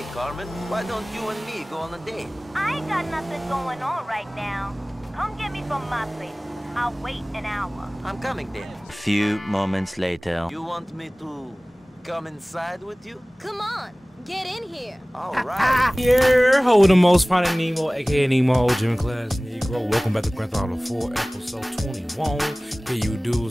Hey, Carmen, why don't you and me go on a date? I ain't got nothing going on right now. Come get me from my place. I'll wait an hour. I'm coming then. A few moments later. You want me to come inside with you? Come on, get in here. All right. Here, hold the most finding Nemo, aka Nemo, old Gym Class Negro. Welcome back to Grand Theft Auto 4, episode 21. Can you do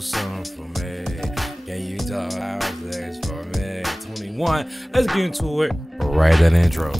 something for me? Can you talk things for me? 21. Let's get into it. Right that intro.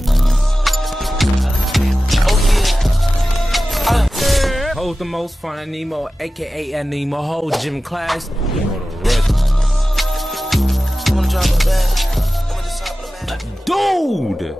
Hold the most finding Nemo, aka Nemo, hold gym class. You know the rest. Dude!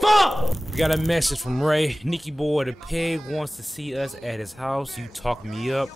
Fuck! We got a message from Ray. Nikki Boy the pig wants to see us at his house. You talk me up.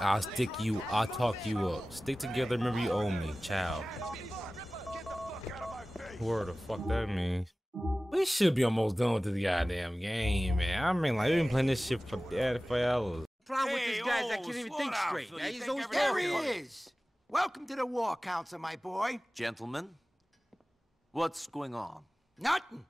I'll stick you. I'll talk you up. Stick together. Remember you owe me. Ciao. Where the fuck that means? We should be almost done with this goddamn game, man. I mean, like we've been playing this shit for uh, for hours. problem with Hey, this guy is I oh, can't even think straight. Phil. Yeah, he's think always. There he is! Welcome to the War Council, my boy. Gentlemen, what's going on? Nothing.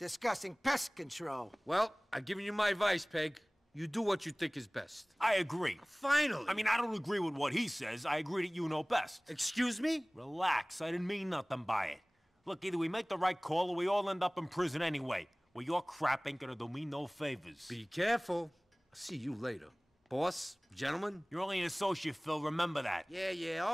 Discussing pest control. Well, I've given you my advice, Peg. You do what you think is best. I agree. Finally. I mean, I don't agree with what he says. I agree that you know best. excuse me? Relax. I didn't mean nothing by it. Look, either we make the right call or we all end up in prison anyway. Well, your crap ain't gonna do me no favors. Be careful. I'll see you later. Boss, gentlemen. You're only an associate, Phil. Remember that. Yeah, yeah,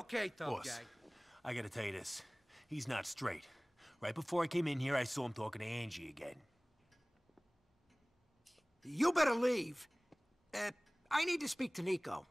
okay, tough Boss, guy. I gotta tell you this. He's not straight. Right before I came in here, I saw him talking to Angie again. You better leave. Uh, I need to speak to Nico.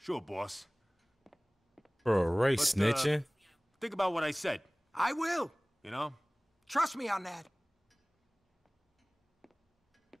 Sure, boss. Bro, Ray But, uh, snitching. Think about what I said, I will. you know? Trust me on that.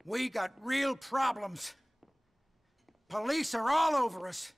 We got real problems. Police are all over us.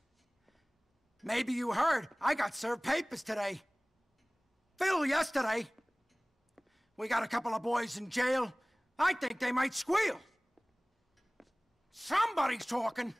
Maybe you heard, I got served papers today. Phil yesterday. We got a couple of boys in jail. I think they might squeal. Somebody's talking.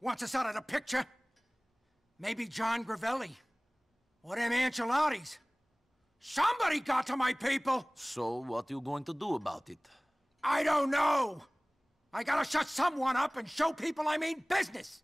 Wants us out of the picture. Maybe Jon Gravelli. Or them Ancelottis. Somebody got to my people. So, what are you going to do about it? I don't know. I gotta shut someone up and show people I mean business.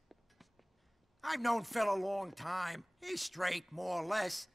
I've known Phil a long time. He's straight, more or less.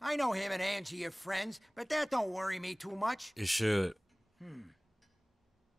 I know him and Angie are friends, but that don't worry me too much. It should. Hmm.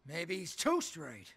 Maybe he's too straight.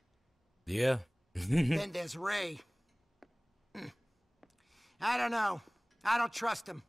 Yeah. then there's Ray. Hmm. I don't know. I don't trust him.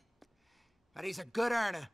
But he's a good earner.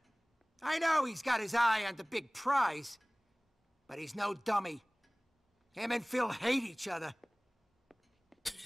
I know he's got his eye on the big prize, but he's no dummy. Him and Phil hate each other.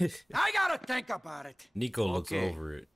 I gotta think about it. Nico looks Okay. over it.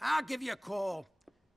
I'll give you a call.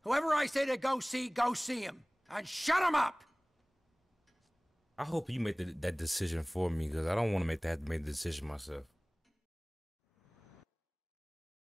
Whoever I say to go see, go see him. And shut him up! I hope you make the, that decision for me because I don't want to make that make the decision myself.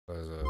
Cause uh,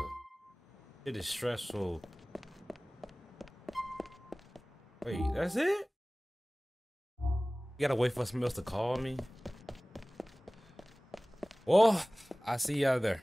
it is stressful. Wait, that's it? You gotta wait for somebody else to call me. Well, I see y'all there.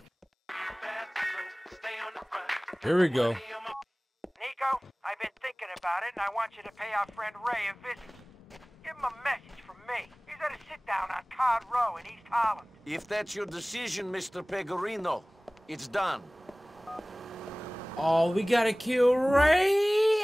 Here we go. Nico, I've been thinking about it, and I want you to pay our friend Ray a visit. Give him a message from me. He's at a sit-down on Cod Row in East Holland. If that's your decision, Mr. Pegorino, it's done. Oh, we gotta kill Ray.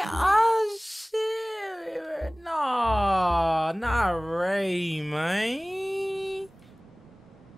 Oh shit! No, not Ray, man.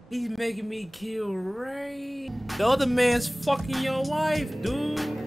He's making me kill Ray. The other man's fucking your wife, dude.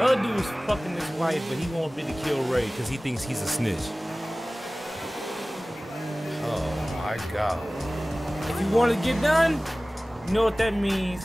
Other dude's fucking his wife, but he won't be to kill Ray because he thinks he's a snitch. Oh my god. If you want to get done, you know what that means.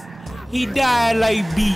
He died like beach.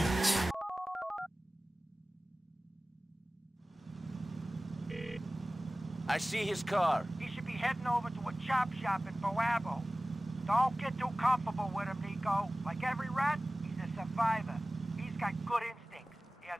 I see his car. He should be heading over to a chop shop in Boabo. Don't get too comfortable with him, Nico. Like every rat, he's a survivor. He's got good instincts.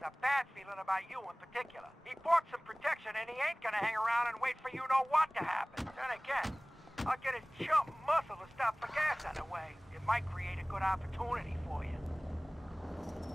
A bad feeling about you in particular. He bought some protection and he ain't gonna hang around and wait for you know what to happen. Then again, I'll get his chump muscle to stop for gas on the way. It might create a good opportunity for you.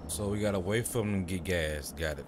So we gotta wait for him to get gas. Got it.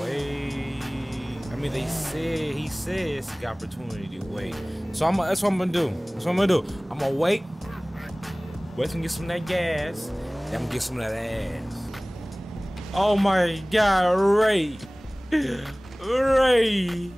Wait. I mean, they said he says he got opportunity to wait. So I'm. That's what I'm gonna do. That's what I'm gonna do. I'm gonna wait. Wait him get some of that gas. Then I'm gonna get some of that ass. Oh my God, Ray. Ray.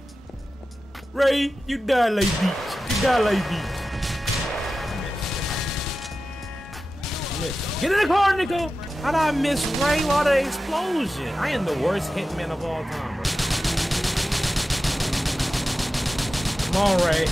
Ray, you die like beach. You die like beach. Get in the car, Nico! How did I miss Ray while the explosion? I am the worst hitman of all time, bro. Come on, Ray.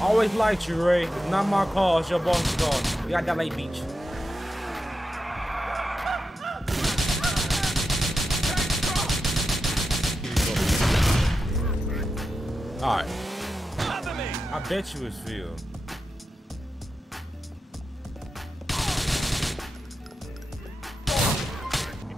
Always liked you, Ray. It's not my call, it's your boss's call. We got that late beach. Alright. I bet you it's Phil.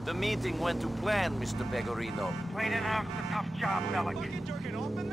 The meeting went to plan, Mr. Pegorino. Plain and half's a tough job, Bellic.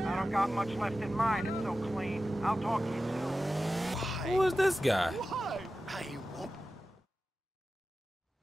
I don't got much left in mine. It's so clean. I'll talk to you soon. Who is this guy? I won't.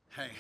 Hey,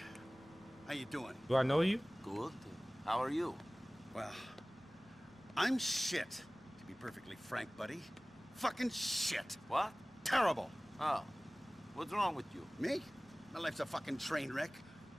how you doing? Do I know you? Good. How are you? Well, I'm shit, to be perfectly frank, buddy. Fucking shit. What? Terrible. Oh. What's wrong with you? Me? My life's a fucking train wreck.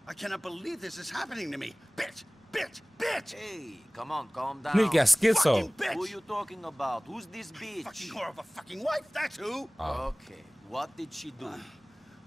I cannot believe this is happening to me. Bitch! Bitch! Bitch! Hey, come on, calm down. Nigga got schizo. Bitch! Who are you talking about? Who's this bitch? Fucking whore of a fucking wife, that's who! Oh. Okay, what did she do? Ah,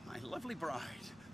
my lovely bride,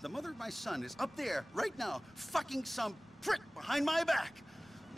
the mother of my son, is up there right now, fucking some prick behind my back.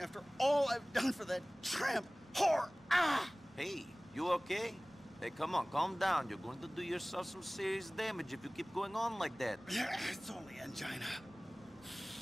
After all I've done for that tramp whore. Ah! Hey, you okay? Hey, come on, calm down. You're going to do yourself some serious damage if you keep going on like that. Yeah, it's only angina.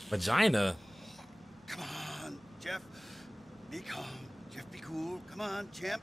Vagina. Come on, Jeff. Be calm. Jeff, be cool. Come on, champ.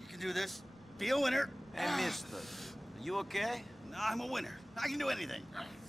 You can do this. Be a winner. Hey, mister, are you okay? No, I'm a winner. I can do anything.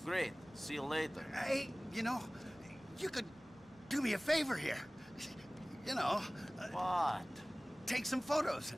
Great. See you later. Hey, you know, you could do me a favor here. You know, uh, What? Take some photos.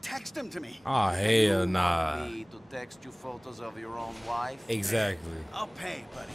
Text them to me. Oh, hell You nah. want me to text you photos of your own wife? Exactly. I'll pay, buddy.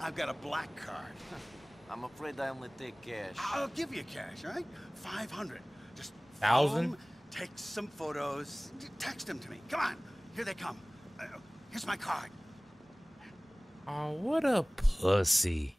I've got a black card. I'm afraid I only take cash. I'll give you cash, all right? 500. Just Thousand? Take some photos. Text them to me. Come on. Here they come. Uh, here's my card. Oh, what a pussy.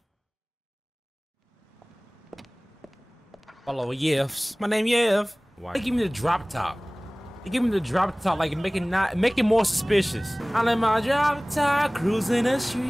Follow Yefs. My name Yev. They give me the drop top. They give me the drop top, like make it not make it more suspicious. I let my drop top cruising the street.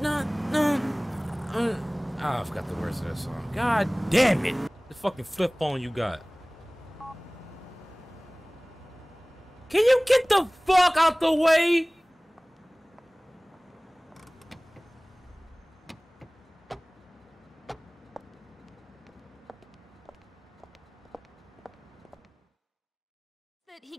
No, no. Uh, oh, I forgot the words of that song. God damn it! The fucking flip phone you got. Can you get the fuck out the way?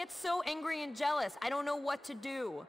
That he gets so angry and jealous. I don't know what to do.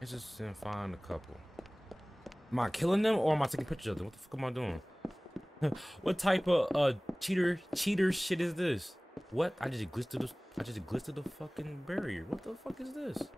Let's just uh, find a couple. Am I killing them or am I taking pictures of them? What the fuck am I doing? what type of uh cheater cheater shit is this? What? I just glitched the I just glitched the fucking barrier. What the fuck is this?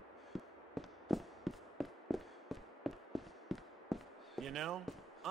You know,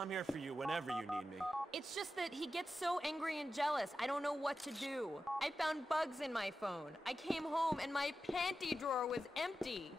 I'm here for you whenever you need me. It's just that he gets so angry and jealous. I don't know what to do. I found bugs in my phone. I came home and my panty drawer was empty.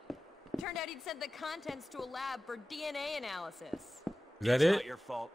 Turned out he'd sent the contents to a lab for DNA analysis. Is that it's it? not your fault.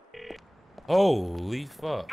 Holy fuck.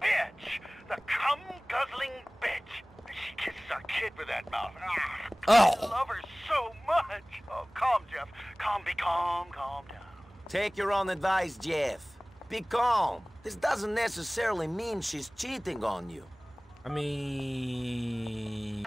bitch! The cum-guzzling bitch! She kisses our kid with that mouth. Ah, Oh. I love her so much! Oh, calm, Jeff. Calm, be calm, calm down. Take your own advice, Jeff. Be calm. This doesn't necessarily mean she's cheating on you. I mean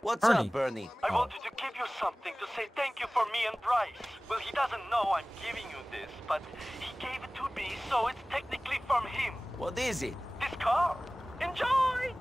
What's Bernie. up, Bernie? I wanted to give you something to say thank you for me and Bryce. Well, he doesn't know I'm giving you this, but he gave it to me, so it's technically from him. What is it? This car. Enjoy!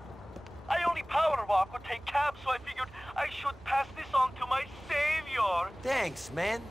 I only power walk or take cabs, so I figured I should pass this on to my savior. Thanks, man.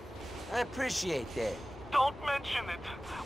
I appreciate that. Don't mention it.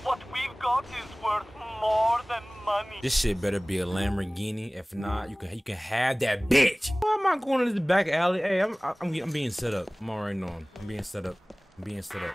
What we've got is worth more than money. This shit better be a Lamborghini. If not, you can you can have that bitch. Why am I going to the back alley? Hey, I'm I'm, I'm being set up. I'm already knowing. I'm being set up. I'm being set up.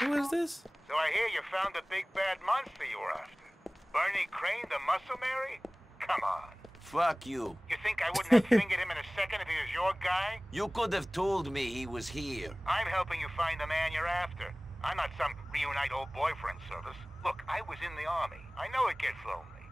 Who is this? So I hear you found the big bad monster you were after. Bernie Crane, the muscle Mary? Come on. Fuck you. You think I wouldn't have fingered him in a second if he was your guy? You could have told me he was here. I'm helping you find the man you're after. I'm not some reunite old boyfriend service. Look, I was in the army. I know it gets lonely.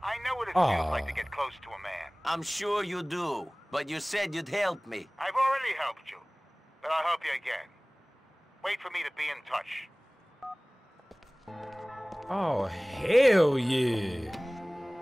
I know what it feels like to get close to a man. I'm sure you do, but you said you'd help me. I've already helped you, but I'll help you again. Wait for me to be in touch. Oh hell yeah!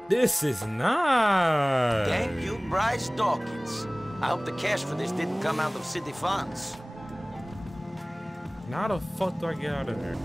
This is nice. Thank you, Bryce Dawkins. I hope the cash for this didn't come out of city funds. Now the fuck do I get out of here?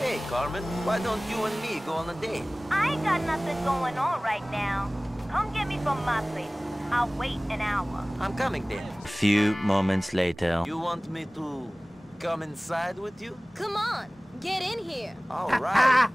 Hey, Carmen, why don't you and me go on a date? I ain't got nothing going on right now. Come get me from my place. I'll wait an hour. I'm coming then. A few moments later. You want me to come inside with you? Come on, get in here. All right.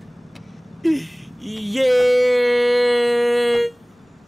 yeah.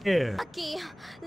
Yeah. Lucky,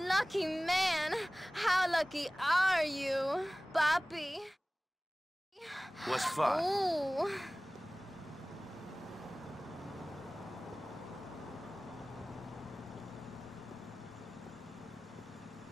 lucky man. How lucky are you, Papi? What's fun. Ooh.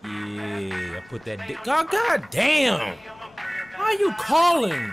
Yeah, I put that dick. God, God damn! Why are you calling?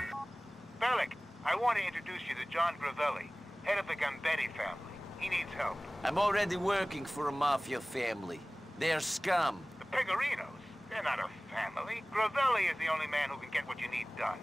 Bellic, I want to introduce you to Jon Gravelli, head of the Gambetti family. He needs help. I'm already working for a mafia family. They're scum. The Pegorinos, they're not a family. Gravelli is the only man who can get what you need done.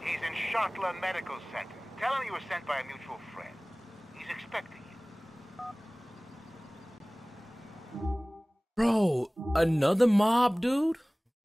He's in Schottler Medical Center. Tell him you were sent by a mutual friend. He's expecting you. Bro, another mob dude?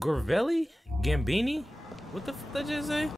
Gravelli? Gambini? What the fuck did I just say?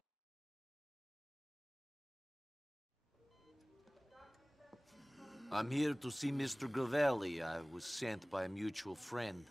I'm here to see Mr. Gravelli. I was sent by a mutual friend.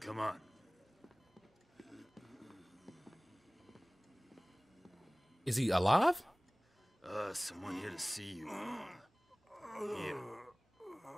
Come on. Is he alive? Uh, someone here to see you. Yeah.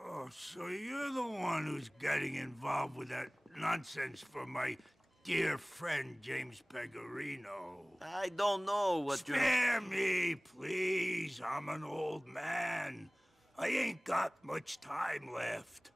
Oh, so you're the one who's getting involved with that nonsense for my dear friend James Pegorino. I don't know what you're... Spare me, please. I'm an old man. I ain't got much time left.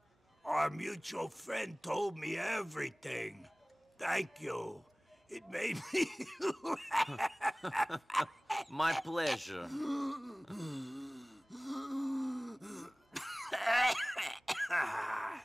Our mutual friend told me everything. Thank you. It made me My pleasure.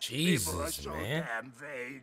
People are Jesus, so man. damn vain.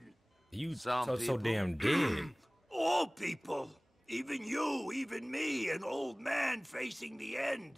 You Some so, so damn dead. All people, even you, even me, an old man facing the end.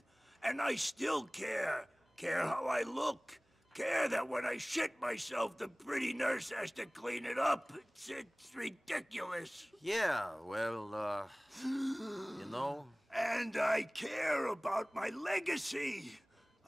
And I still care. Care how I look. Care that when I shit myself, the pretty nurse has to clean it up. It's, it's ridiculous. Yeah, well, uh... You know... And I care about my legacy.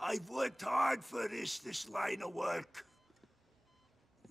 I've worked hard for this, this line of work.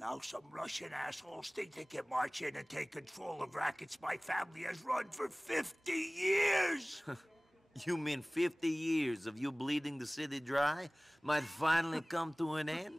Now some Russian assholes think they can march in and take control of rackets my family has run for 50 years. You mean 50 years of you bleeding the city dry might finally come to an end?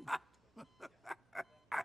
I,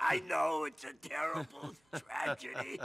I know it's a terrible tragedy.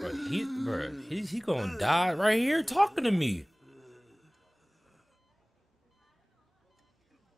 Bro, he, bro, he, he gonna die right here talking to me.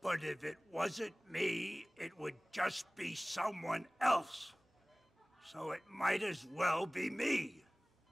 But if it wasn't me, it would just be someone else. So it might as well be me.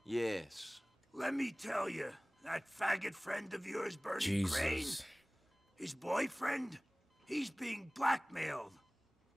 Yes. Let me tell you, that faggot friend of yours, Bernie Crane, his boyfriend, he's being blackmailed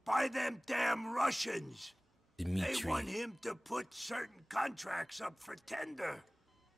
by them damn Russians. They want him to put certain contracts up for tender.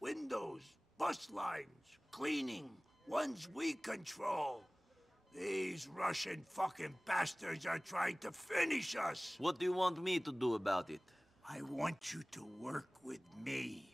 Windows, bus lines, cleaning, ones we control. These Russian fucking bastards are trying to finish us. What do you want me to do about it? I want you to work with me.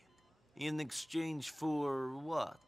In exchange for what?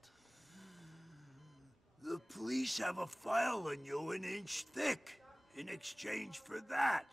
The police have a file on you an inch thick in exchange for that.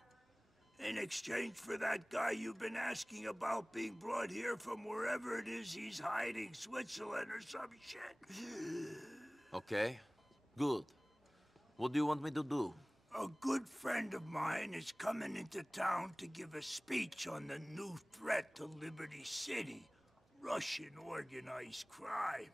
In exchange for that guy you've been asking about being brought here from wherever it is he's hiding, Switzerland or some shit. Okay. Good. What do you want me to do? A good friend of mine is coming into town to give a speech on the new threat to Liberty City. Russian organized crime.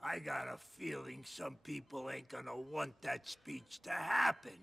I got a feeling some people ain't gonna want that speech to happen.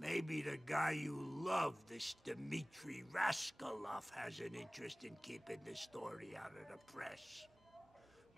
Maybe the guy you love, this Dimitri Rascalov, has an interest in keeping the story out of the press.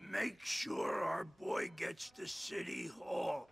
Make sure our boy gets to City Hall.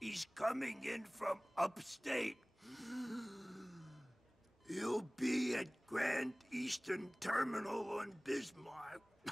He's coming in from upstate. He'll be at Grand Easton Terminal on Bismarck.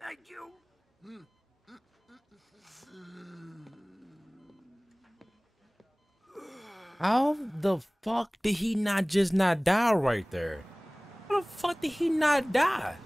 Thank you. How the fuck did he not just not die right there? How the fuck did he not die?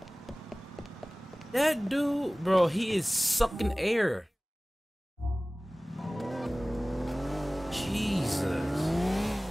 That dude, bro, he is sucking air. Jesus.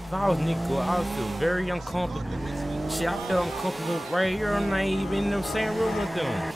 If I was Nico, I would feel very uncomfortable. Shit, I feel uncomfortable right here. I'm not even in the same room with them.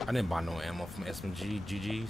I didn't buy no ammo from SMG GG's.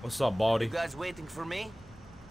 What's up, Baldy? You guys waiting for me?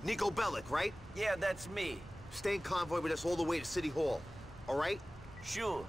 Nico Bellic, right? Yeah, that's me. Stay in convoy with us all the way to City Hall. All right? Sure.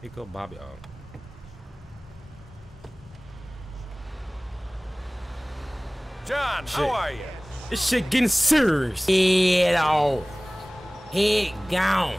Here go Bobby. Oh. John, Shit. how are you? This shit getting serious. Head off. Head gone.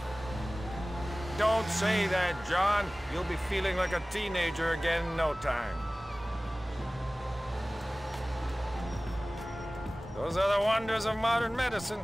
Don't say that, John. You'll be feeling like a teenager again in no time. Those are the wonders of modern medicine.